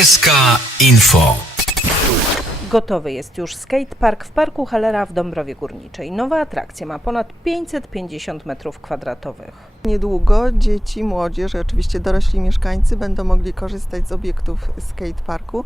SK Info. Gotowy jest już skatepark w Parku Halera w Dąbrowie Górniczej. Nowa atrakcja ma ponad 550 metrów kwadratowych. Niedługo dzieci, młodzież i oczywiście dorośli mieszkańcy będą mogli korzystać z obiektów skateparku.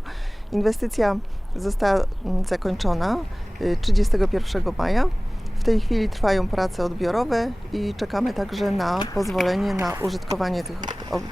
Inwestycja została mm, zakończona y, 31 maja. W tej chwili trwają prace odbiorowe i czekamy także na pozwolenie na użytkowanie tych,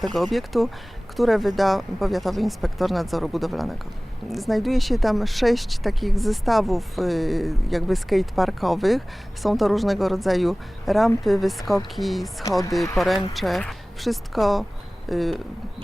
tego obiektu, które wyda Powiatowy Inspektor Nadzoru Budowlanego. Znajduje się tam sześć takich zestawów y, jakby skateparkowych. Są to różnego rodzaju rampy, wyskoki, schody, poręcze. Wszystko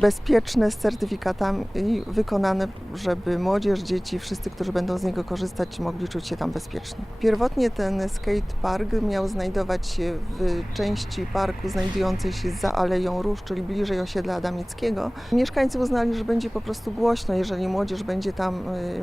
bezpieczne, z certyfikatami wykonane, żeby młodzież, dzieci, wszyscy, którzy będą z niego korzystać, mogli czuć się tam bezpiecznie. Pierwotnie ten skatepark miał znajdować się w części parku znajdującej się za Aleją Róż, czyli bliżej osiedla Adamickiego. Mieszkańcy uznali, że będzie po prostu głośno, jeżeli młodzież będzie tam y,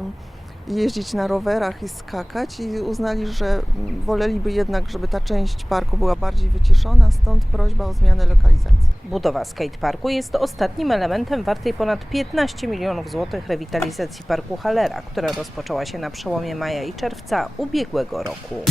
jeździć na rowerach i skakać i uznali, że woleliby jednak, żeby ta część parku była bardziej wyciszona, stąd prośba o zmianę lokalizacji. Budowa skateparku jest ostatnim elementem wartej ponad 15 milionów złotych rewitalizacji Parku Halera, która rozpoczęła się na przełomie maja i czerwca ubiegłego roku.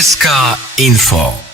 SK Info.